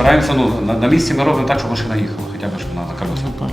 стараємося, ну, на, на місці ми робимо так, щоб машина їхала, хоча б щоб вона на колесах. Ну.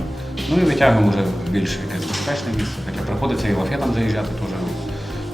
Ну і витягуємо вже більш якесь безпечне місце, хоча приходиться і лафетом заїжджати теж.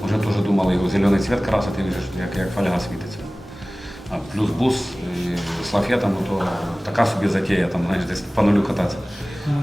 Вже теж думали його зелений цвіт красити, як, як фольга світиться. А плюс бус з лафетом, ну, то така собі затея, там, знаєш, десь по нулю кататися.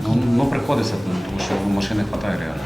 Ну, ну приходиться, ну, тому що машини вистачає реально.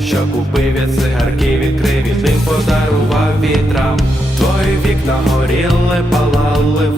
Що купив я цигарки, відкрив і дим подарував вітрам. Твої вікна горіли, палали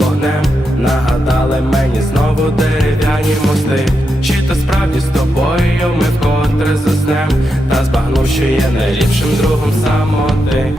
мені знову дерев'яні мости. Чи то справді з тобою ми вкотре заснем, та збагнув, що є найліпшим другом самоти.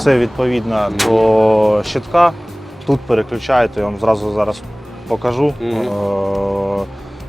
Це відповідно до щитка. Тут переключаєте, я вам зразу зараз покажу. Е,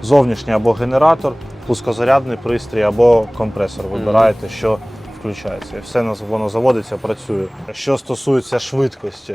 Зовнішній або генератор, пускозарядний пристрій або компресор. Вибираєте, що включається. І все воно заводиться, працює. Що стосується швидкості,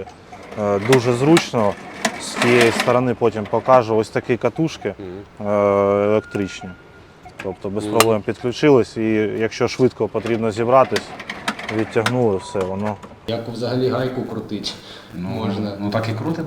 е, дуже зручно. З тієї сторони потім покажу ось такі катушки е, електричні. Тобто без проблем підключились, і якщо швидко потрібно зібратись, відтягнули все, воно Як взагалі гайку крутить? Ну, Можна. ну так і крутим.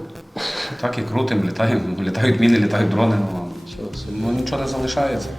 Так і крутим, літаємо, літають міни, літають дрони. Ну, Нічого ну нічого не залишається.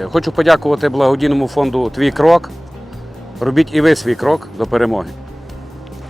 Е, Хочу подякувати благодійному фонду Твій крок. Робіть і ви свій крок до перемоги.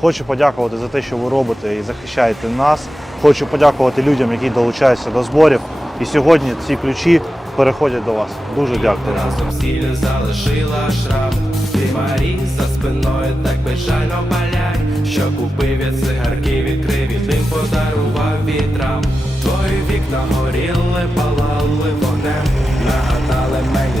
Хочу подякувати за те, що ви робите і захищаєте нас. Хочу подякувати людям, які долучаються до зборів. І сьогодні ці ключі переходять до вас. Дуже дякую. Разом сіль залишила шрам. Ти Марі за спиною так безжально паляй, що купив від цигарки, відкрив і дим подарував.